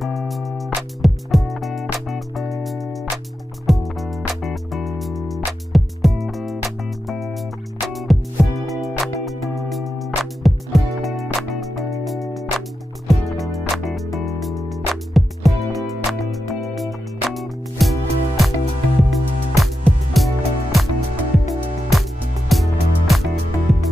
Tchau.